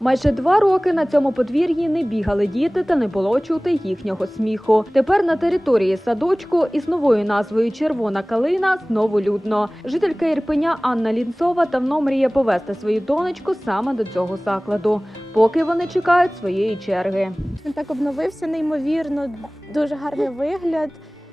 Майже два роки на цьому подвір'ї не бігали діти та не було чути їхнього сміху. Тепер на території садочку із новою назвою Червона калина знову людно. Жителька Ірпеня Анна Лінцова давно мріє повести свою донечку саме до цього закладу, поки вони чекають своєї черги. Він так обновився неймовірно, дуже гарний вигляд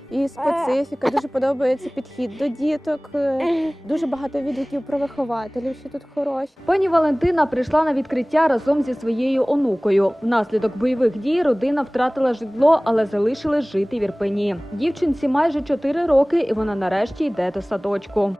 і специфіка. Дуже подобається підхід до діток. е, Дуже багато відгуків про вихователів, що тут хороші. Пані Валентина прийшла на відкриття разом зі своєю онукою. Внаслідок бойових дій родина втратила житло, але залишили жити в Ірпені. Дівчинці майже 4 роки, і вона нарешті йде до садочку.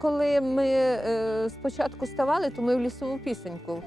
Коли ми е, спочатку ставали, то ми в лісову пісеньку.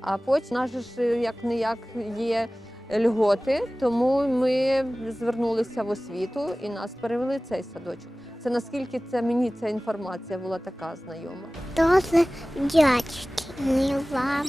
А потім у ж як не як є льготи, тому ми звернулися в освіту і нас перевели в цей садочок. Це наскільки це мені ця інформація була така знайома. Дуже вдячні вам.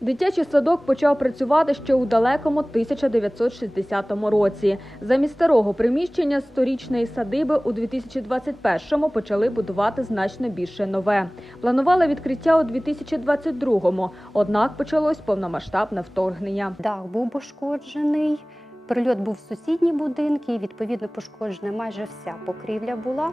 Дитячий садок почав працювати ще у далекому 1960 році. Замість старого приміщення сторічної садиби у 2021-му почали будувати значно більше нове. Планували відкриття у 2022-му, однак почалось повномасштабне вторгнення. Дах був пошкоджений, прильот був в сусідні будинки, відповідно пошкоджена майже вся покрівля була.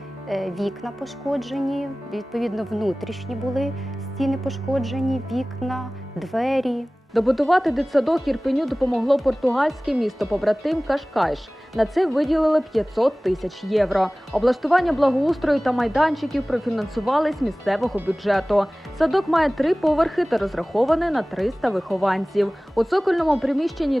Е, Вікна пошкоджені, відповідно, внутрішні були стіни пошкоджені, вікна, двері. Добудувати дитсадок Ірпеню допомогло португальське місто побратим Кашкайш. На це виділили 500 тисяч євро. Облаштування благоустрою та майданчиків профінансували з місцевого бюджету. Садок має три поверхи та розрахований на 300 вихованців. У цокольному приміщенні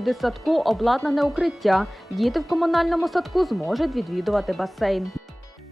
дитсадку обладнане укриття. Діти в комунальному садку зможуть відвідувати басейн.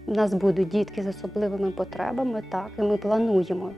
У нас будуть дітки з особливими потребами, так, і ми плануємо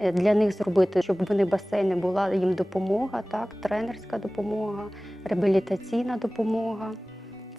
для них зробити, щоб вони басейни була їм допомога, так, тренерська допомога, реабілітаційна допомога.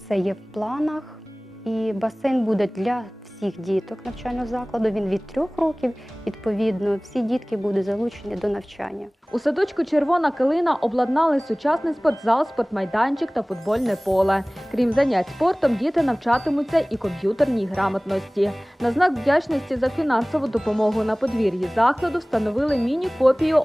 Це є в планах. І басейн буде для всіх діток навчального закладу. Він від трьох років. Відповідно, всі дітки будуть залучені до навчання. У садочку Червона калина обладнали сучасний спортзал, спортмайданчик та футбольне поле. Крім занять спортом, діти навчатимуться і комп'ютерній грамотності. На знак вдячності за фінансову допомогу на подвір'ї закладу встановили міні-копію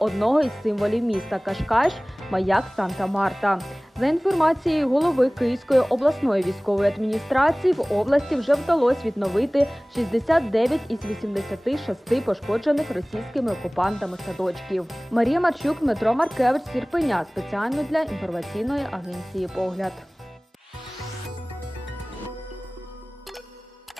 одного із символів міста Кашкаш маяк Санта-Марта. За інформацією голови Київської обласної військової адміністрації, в області вже вдалося відновити 69 із 86 пошкоджених російськими окупантами садочків. Марія Марчук, Дмитро Маркевич, Сірпеня спеціально для інформаційної агенції Погляд.